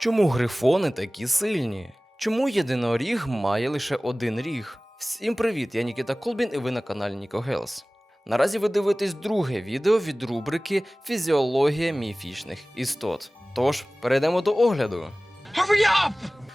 Чому грифони такі сильні? Чому єдиноріг має лише один ріг? Всім привіт, я Нікіта Колбін і ви на каналі Ніко Гелс. Наразі ви дивитесь друге відео від рубрики Фізіологія міфічних істот. Тож, перейдемо до огляду.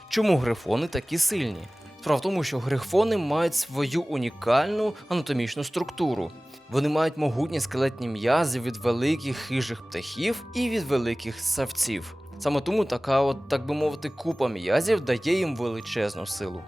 Чому грифони такі сильні? Справа в тому, що грифони мають свою унікальну анатомічну структуру. Вони мають могутні скелетні м'язи від великих хижих птахів і від великих савців. Саме тому така, от, так би мовити, купа м'язів дає їм величезну силу.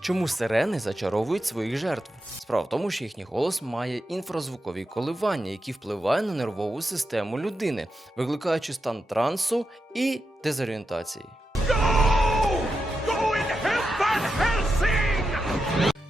Чому сирени зачаровують своїх жертв? Справа в тому, що їхній голос має інфразвукові коливання, які впливають на нервову систему людини, викликаючи стан трансу і дезорієнтації.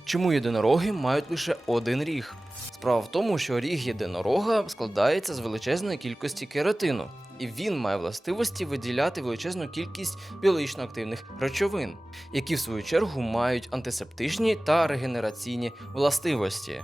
Чому єдинороги мають лише один ріг? Справа в тому, що ріг єдинорога складається з величезної кількості кератину, і він має властивості виділяти величезну кількість біологічно активних речовин, які в свою чергу мають антисептичні та регенераційні властивості.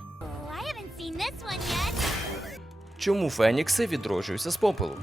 Чому фенікси відроджуються з попелу?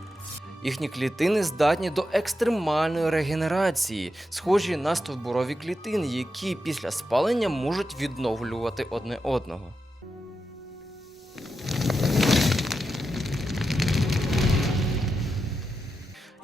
Їхні клітини здатні до екстремальної регенерації, схожі на стовбурові клітини, які після спалення можуть відновлювати одне одного.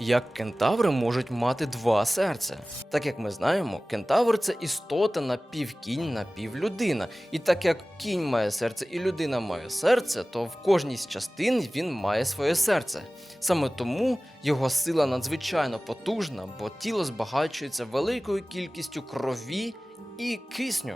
Як кентаври можуть мати два серця? Так як ми знаємо, кентавр це істота напівкінь, напівлюдина. І так як кінь має серце і людина має серце, то в кожній з частин він має своє серце. Саме тому його сила надзвичайно потужна, бо тіло збагачується великою кількістю крові і кисню.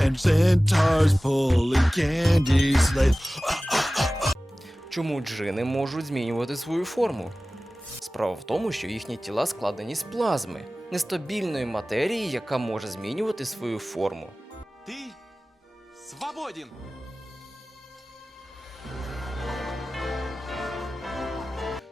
and centaurs pulling candy. Чому джини можуть змінювати свою форму? Справа в тому, що їхні тіла складені з плазми, нестабільної матерії, яка може змінювати свою форму. Ти свободен!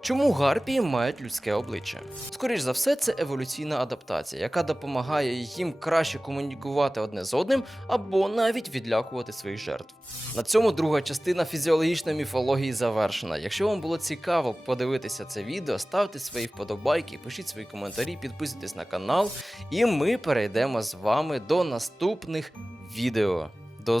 Чому гарпії мають людське обличчя? Скоріш за все, це еволюційна адаптація, яка допомагає їм краще комунікувати одне з одним або навіть відлякувати своїх жертв. На цьому друга частина фізіологічної міфології завершена. Якщо вам було цікаво подивитися це відео, ставте свої вподобайки, пишіть свої коментарі, підписуйтесь на канал, і ми перейдемо з вами до наступних відео. До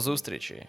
зустрічі!